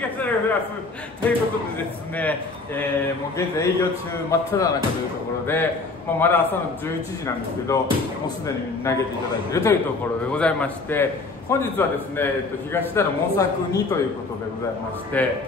東大学ですということでですね、えー、もう現在営業中真っ只中というところで、まあ、まだ朝の11時なんですけどもうすでに投げていただいているというところでございまして本日はですね、えっと、東田の模索2ということでございまして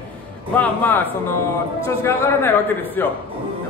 まあまあその調子が上がらないわけですよ。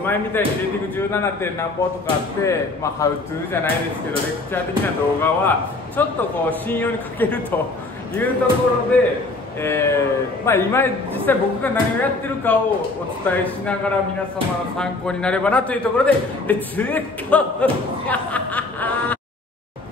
前みたいにレーティング17点何本とかあってまあハウトゥーじゃないですけどレクチャー的な動画はちょっとこう信用に欠けるというところでえー、まあ、今実際僕が何をやってるかをお伝えしながら皆様の参考になればなというところでレッツゴー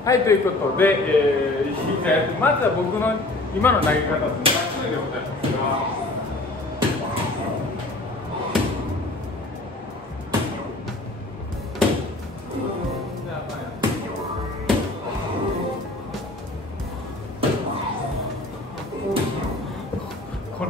はいということで、えー、まずは僕の今の投げ方ですね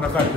んな感じっ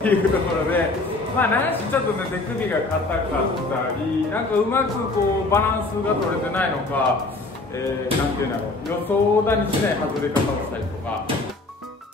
ていうところでまあ何しちょっとね手首が硬かったりなんかうまくこうバランスが取れてないのか、えー、なんていうんだろう予想だにしない外れ方をしたりとか。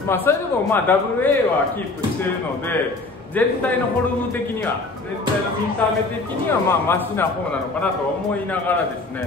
まあそれでもまあ WA はキープしてるので全体のフォルム的には全体の見た目的にはまあマシな方なのかなと思いながらですね。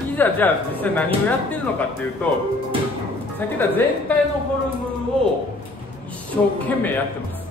でいざじゃあ実際何をやってるのかっていうとさっき言った全体のフォルムを一生懸命やってます。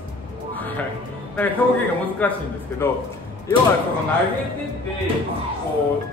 だから表現が難しいんですけど要はその投げててこう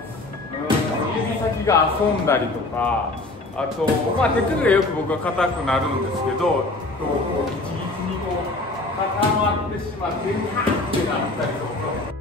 指先が遊んだりとかあと、まあ、手首がよく僕は硬くなるんですけどこうギチギチにこう固まってしまってカッてなったりとか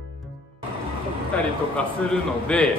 ったりとかするので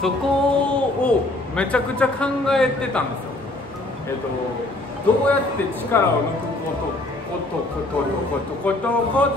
そこをめちゃくちゃ考えてたんですよ。えっ、とどうやって力を抜くことことことことことこと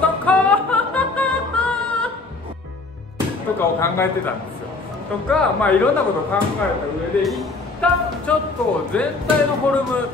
とかを考えてたんですよ。とかまあいろんなことを考えた上で一旦ちょっと全体のフォルム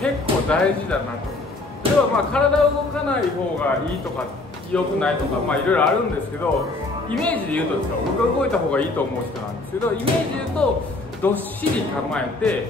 結構大事だなと。要はまあ体動かない方がいいとか良くないとかまあいろいろあるんですけどイメージで言うとですよ。僕は動いた方がいいと思う人なんですけどイメージで言うとどっしり構えて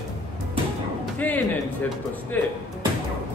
丁寧にセットして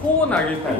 こう投げたい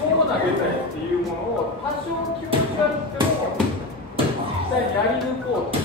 こう投げたいっていうものを多少気持ち悪くても実際やり抜こうと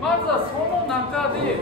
まずはその中で、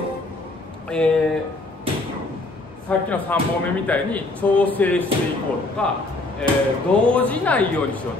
えー、さっきの3本目みたいに調整していこうとか、えー、動じないようにしようと。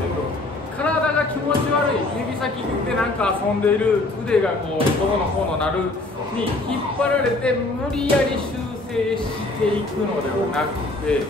えーと体が気持ち悪い指先でなんか遊んでいる腕がこうどこの方のなるに引っ張られて無理やり修正していくのではなくて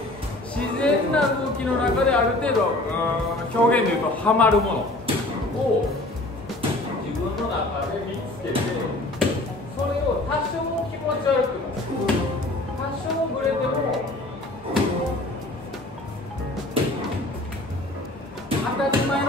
自然な動きの中である程度表現でいうとハマるものを自分の中で見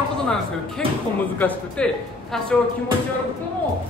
ことなんですけど結構難しくて多少気持ち悪くても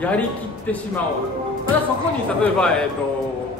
やりきってしまう。ただそこに例えば、えーと、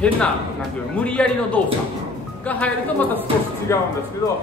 変ななんていうの無理やりの動作が入るとまた少し違うんですけど、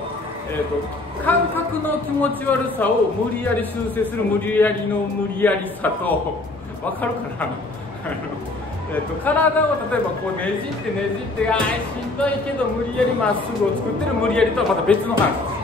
えーと、感覚の気持ち悪さを無理やり修正する無理やりの無理やりさと分かるかな？えと、体を例えばこうねじってねじってあーしんどいけど無理やりまっすぐを作ってる無理やりとはまた別の話です。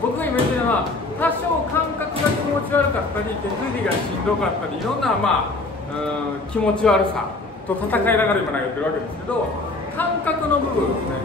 僕が今言ってるのは多少感覚が気持ち悪かったり手首がしんどかったりいろんな、まあ、うん気持ち悪さと戦いながら今投げてるわけですけど感覚の部分ですね、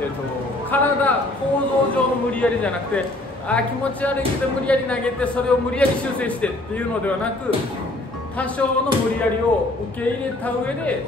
えーと、体構造上の無理やりじゃなくてあ気持ち悪いけど無理やり投げてそれを無理やり修正してっていうのではなく多少の無理やりを受け入れた上で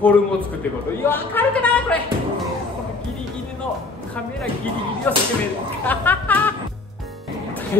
フォルムを作っていくこと。いや分かるかなこれ。このギリギリのカメラギリギリを攻める。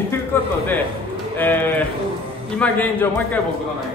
いうことで、えー、今現状もう一回僕の内容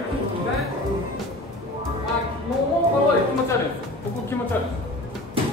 あもうもう気持ち悪いです。ここ気持ち悪いです。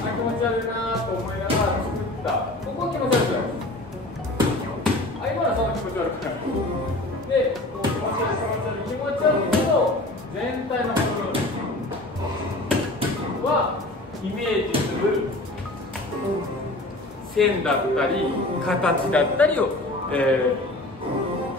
あ気持ち悪いなと思いながら作った。ここ気持ち悪いですあ今のはそんな気持ち悪くないで気持ち悪い気持ち悪い気持ち悪いけど全体の部分はイメージする線だったり形だったりを、え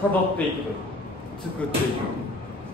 ー、辿っていくと作っていく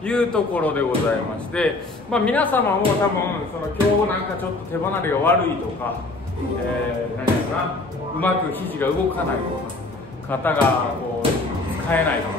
というところでございまして、まあ、皆様も多分その今日なんかちょっと手離れが悪いとか、えー、何やろなうまく肘が動かないとか肩がこう使えないとか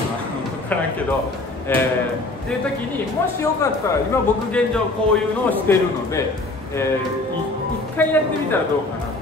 分からんけど、えー、っていう時にもしよかったら今僕現状こういうのをしてるので、えー、一回やってみたらどうかなと。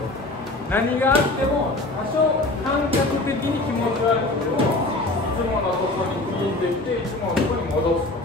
何があっても多少感覚的に気持ち悪くてもいつものところにピンできていつものところに戻すと。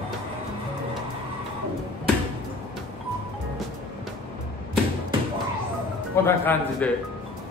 こんな感じで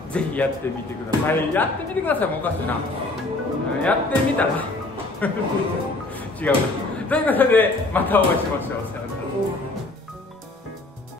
ぜひやってみてください。やってみてくださいもおかしいな。やってみたら。違うな。ということでまたお会いしましょう。さよなら。